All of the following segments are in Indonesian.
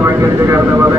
Kementerian Jakarta pada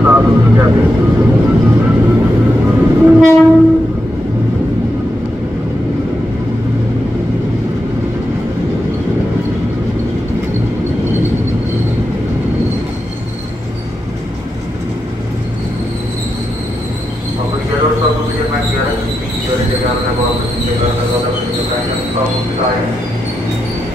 tanggal 15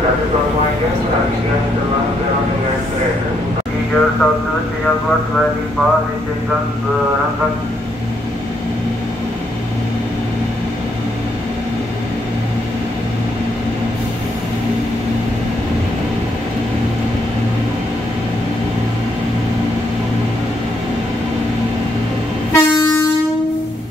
Years of two years, what very far, it is done, uh,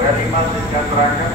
Where lima sejak berangkat